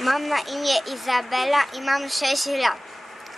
Mam na imię Izabela i mam 6 lat.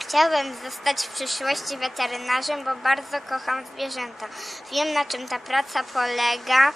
Chciałabym zostać w przyszłości weterynarzem, bo bardzo kocham zwierzęta. Wiem na czym ta praca polega,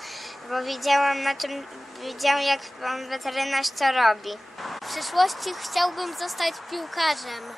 bo widziałam na czym widziałam jak pan weterynarz to robi. W przyszłości chciałbym zostać piłkarzem,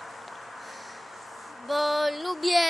bo lubię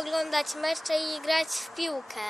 oglądać mecze i grać w piłkę.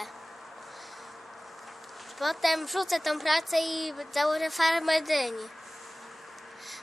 Potem wrzucę tą pracę i założę farmę dyń.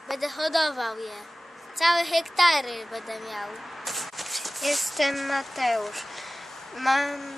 Będę hodował je. Całe hektary będę miał. Jestem Mateusz. Mam,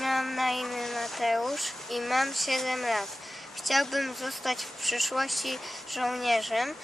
mam na imię Mateusz i mam 7 lat. Chciałbym zostać w przyszłości żołnierzem,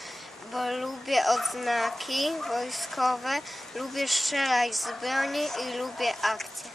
bo lubię odznaki wojskowe, lubię strzelać z broni i lubię akcje.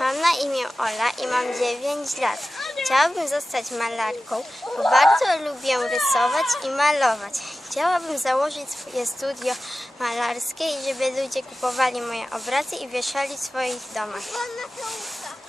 Mam na imię Ola i mam 9 lat. Chciałabym zostać malarką, bo bardzo lubię rysować i malować. Chciałabym założyć swoje studio malarskie i żeby ludzie kupowali moje obrazy i wieszali w swoich domach.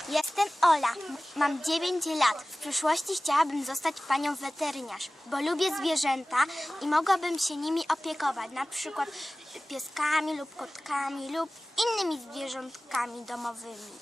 Jestem Ola, mam 9 lat. W przyszłości chciałabym zostać panią weterynarz, bo lubię zwierzęta i mogłabym się nimi opiekować, na przykład pieskami lub kotkami lub innymi zwierzątkami domowymi.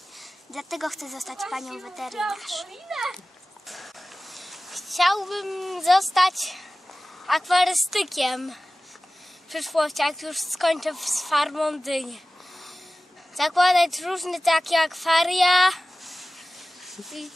Dlatego chcę zostać panią weterynarz. Chciałbym zostać akwarystykiem w przyszłości, jak już skończę z farmą dyń. Zakładać różne takie akwaria i,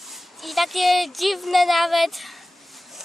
i takie dziwne nawet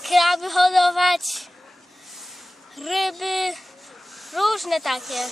kraby hodować, ryby, różne takie.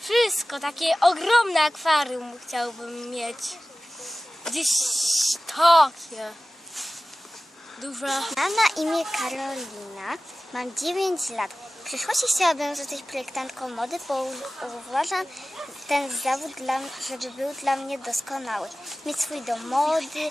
Wszystko, takie ogromne akwarium chciałbym mieć. Gdzieś takie. Duże. Mam na imię Karolina, mam 9 lat. W przyszłości chciałabym zostać projektantką mody, bo uważam ten zawód, dla, żeby był dla mnie doskonały. Mieć swój dom mody,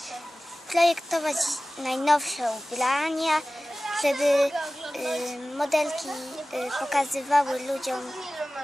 projektować najnowsze ubrania, żeby y, modelki y, pokazywały ludziom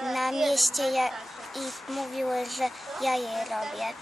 na mieście ja, i mówiły, że ja je robię.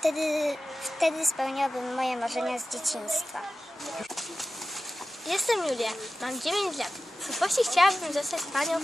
Wtedy, wtedy spełniałabym moje marzenia z dzieciństwa. Jestem Julia, mam 9 lat. W przyszłości chciałabym zostać panią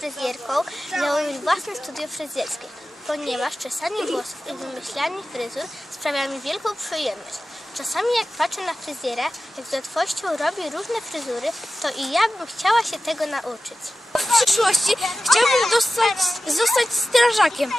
fryzjerką i założyć własne studio fryzjerskie, ponieważ czesanie włosów i wymyślanie fryzur sprawia mi wielką przyjemność. Czasami jak patrzę na fryzjera, jak z łatwością robi różne fryzury, to i ja bym chciała się tego nauczyć. W przyszłości chciałbym dostać, zostać strażakiem.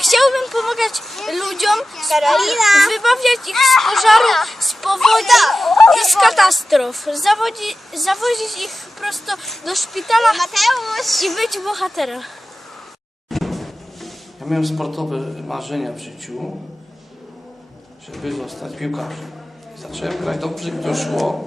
Chciałbym pomagać ludziom, z- wybawiać ich z pożaru, z powodzi i z katastrof. Zawodzi, zawozić ich prosto do szpitala i być bohaterem. Ja miałem sportowe marzenia w życiu, żeby zostać piłkarzem. Zacząłem grać dobrze, mi to szło.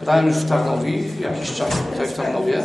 Grałem już w Tarnowie, jakiś czas tutaj w Tarnowie.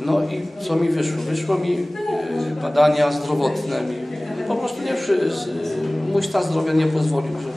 No i co mi wyszło? Wyszło mi y, badania zdrowotne. Mi, po prostu nie, mój stan zdrowia nie pozwolił, że,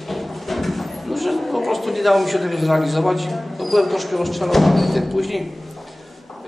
no, że po prostu nie dało mi się tego zrealizować. No, byłem troszkę rozczarowany. Tym później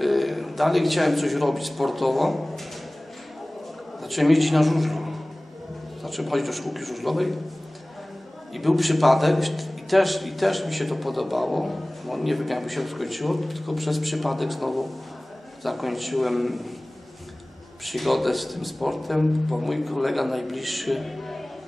y, dalej chciałem coś robić sportowo. Zacząłem jeździć na żużlu. Zacząłem chodzić do szkółki żużlowej i był przypadek i też, i też mi się to podobało. Bo nie wiem jakby się to skończyło, tylko przez przypadek znowu zakończyłem przygodę z tym sportem, bo mój kolega najbliższy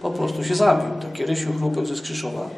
po prostu się zabił. Taki Rysiu Chrupek ze Skrzyszowa.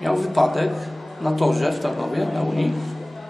Miał wypadek na torze w Tarnowie, na Unii.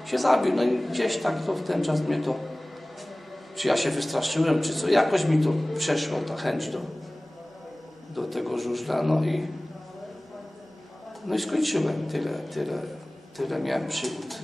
Się zabił. No i gdzieś tak to w ten czas mnie to czy ja się wystraszyłem, czy co, jakoś mi to przeszło, ta chęć do, do tego żużla, no i no i skończyłem, tyle, tyle, tyle miałem przygód.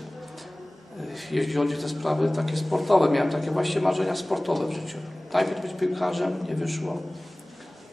Jeśli chodzi o te sprawy takie sportowe, miałem takie właśnie marzenia sportowe w życiu. Najpierw być piłkarzem, nie wyszło.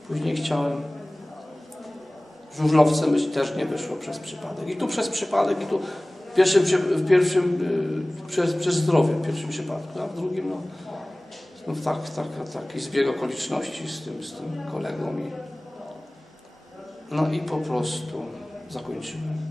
Później chciałem żużlowcem być, też nie wyszło przez przypadek. I tu przez przypadek, i tu w pierwszym, w pierwszym y, przez, przez zdrowie, w pierwszym przypadku, a w drugim no, no tak, tak, taki zbieg okoliczności z tym, z tym kolegą i no i po prostu zakończyłem.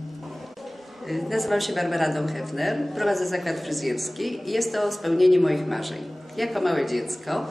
Nazywam się Barbara Dom-Hefner, prowadzę zakład fryzjerski i jest to spełnienie moich marzeń. Jako małe dziecko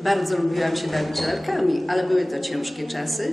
bardzo lubiłam się bawić lalkami, ale były to ciężkie czasy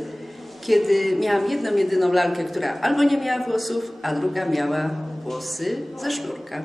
kiedy miałam jedną, jedyną lalkę, która albo nie miała włosów, a druga miała włosy ze sznurka.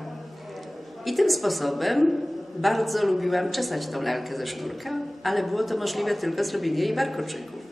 I tym sposobem bardzo lubiłam czesać tą lalkę ze sznurka, ale było to możliwe tylko zrobienie jej warkoczyków.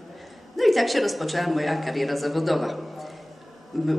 No i tak się rozpoczęła moja kariera zawodowa.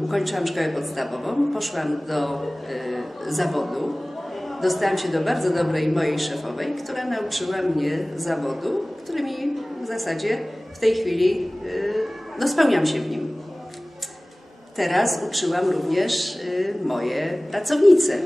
Ukończyłam szkołę podstawową, poszłam do y, zawodu. Dostałam się do bardzo dobrej mojej szefowej, która nauczyła mnie zawodu, który mi w zasadzie w tej chwili, y, no spełniam się w nim. Teraz uczyłam również y, moje pracownice,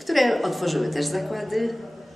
które otworzyły też zakłady,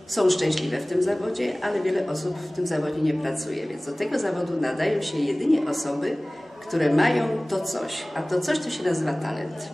są szczęśliwe w tym zawodzie, ale wiele osób w tym zawodzie nie pracuje, więc do tego zawodu nadają się jedynie osoby, które mają to coś, a to coś to się nazywa talent.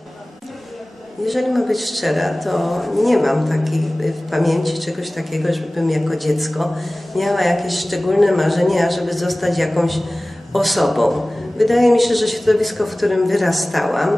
Jeżeli mam być szczera, to nie mam takiej w pamięci czegoś takiego, żebym jako dziecko miała jakieś szczególne marzenia, żeby zostać jakąś osobą. Wydaje mi się, że środowisko, w którym wyrastałam,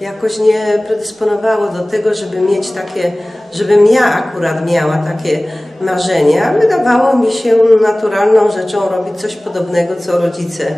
jakoś nie predysponowało do tego, żeby mieć takie, żebym ja akurat miała takie marzenia. Wydawało mi się naturalną rzeczą robić coś podobnego, co rodzice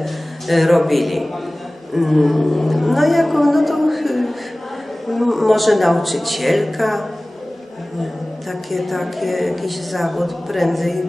robili. Mm, No jako, no to Może nauczycielka, m, takie, takie, jakiś zawód prędzej,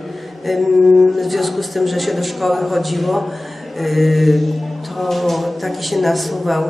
w związku z tym, że się do szkoły chodziło, y, to taki się nasuwał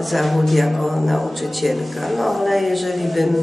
zawód jako nauczycielka. No ale jeżeli bym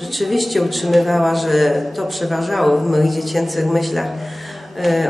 rzeczywiście utrzymywała, że to przeważało w moich dziecięcych myślach y,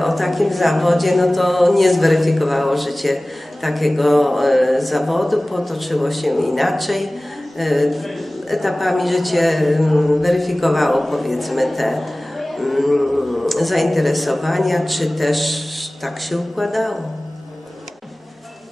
o takim zawodzie, no to nie zweryfikowało życie takiego y, zawodu, potoczyło się inaczej e, etapami życie mm, weryfikowało powiedzmy te mm, zainteresowania, czy też tak się układało.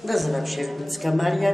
Nazywam się Rybnicka Maria,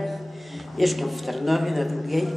mieszkam w Tarnowie na Długiej.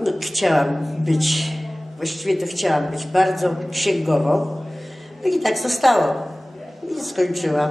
No, chciałam być, właściwie to chciałam być bardzo księgową, i tak zostało. I skończyłam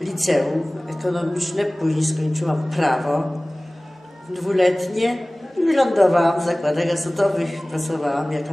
liceum ekonomiczne, później skończyłam prawo dwuletnie i wylądowałam w zakładach azotowych. Pracowałam jako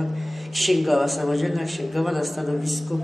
księgowa, samodzielna księgowa na stanowisku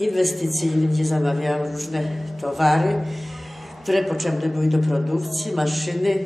inwestycyjnym, gdzie zamawiałam różne towary, które potrzebne były do produkcji, maszyny.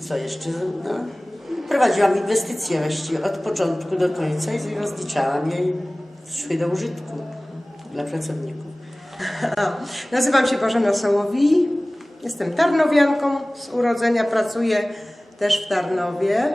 Co jeszcze? No, prowadziłam inwestycje właściwie od początku do końca i rozliczałam je i szły do użytku dla pracowników. Nazywam się Bożena Sołowi, jestem tarnowianką z urodzenia, pracuję też w Tarnowie.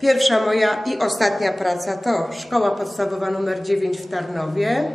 Pierwsza moja i ostatnia praca to szkoła podstawowa nr 9 w Tarnowie.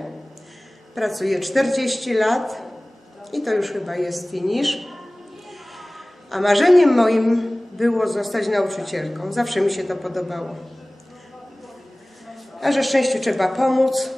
Pracuję 40 lat i to już chyba jest finisz. A marzeniem moim było zostać nauczycielką. Zawsze mi się to podobało. A że szczęściu trzeba pomóc,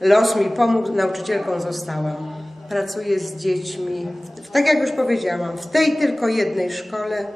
los mi pomógł, nauczycielką zostałam. Pracuję z dziećmi, tak jak już powiedziałam, w tej tylko jednej szkole.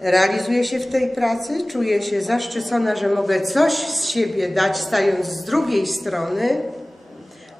Realizuję się w tej pracy, czuję się zaszczycona, że mogę coś z siebie dać, stając z drugiej strony.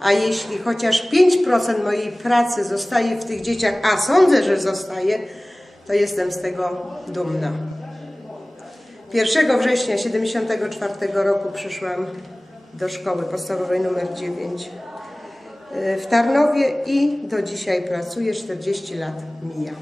A jeśli chociaż 5% mojej pracy zostaje w tych dzieciach, a sądzę, że zostaje, to jestem z tego dumna. 1 września 1974 roku przyszłam do szkoły podstawowej nr 9 w Tarnowie i do dzisiaj pracuję, 40 lat mija.